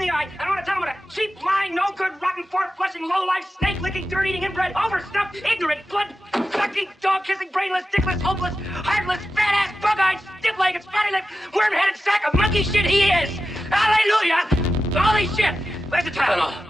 the eye, I want to tell him what a cheap, lying, no good, rotten, four flushing, low life, snake licking, dirt eating, inbred, overstuffed, ignorant, blood sucking, dog kissing, brainless, dickless, hopeless, heartless, fat ass, bug eyed, stiff legged, spotty lipped, worm headed sack of monkey shit he is. Hallelujah! Holy shit! Where's the Tylenol?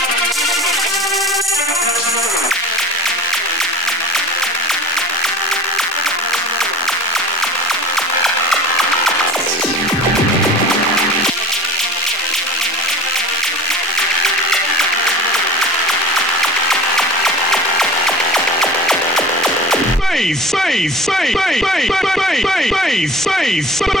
Finally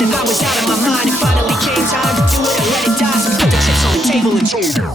If I was out of my mind. It finally came time to do it and let it die. So put the chips on the table and turn them.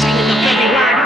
Bringing up every line.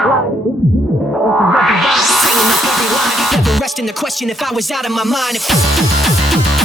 Bringing up every line. Never resting the question if I was out of my mind. If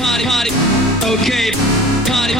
Party, party, okay. Party,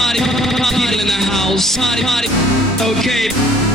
people in the house. Party, party.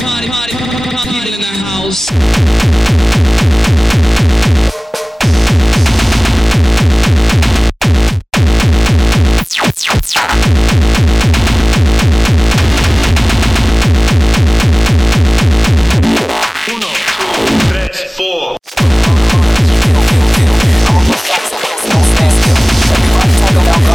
Party, party, people in the house.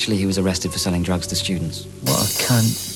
Actually, he was arrested for selling drugs to students. What a cunt.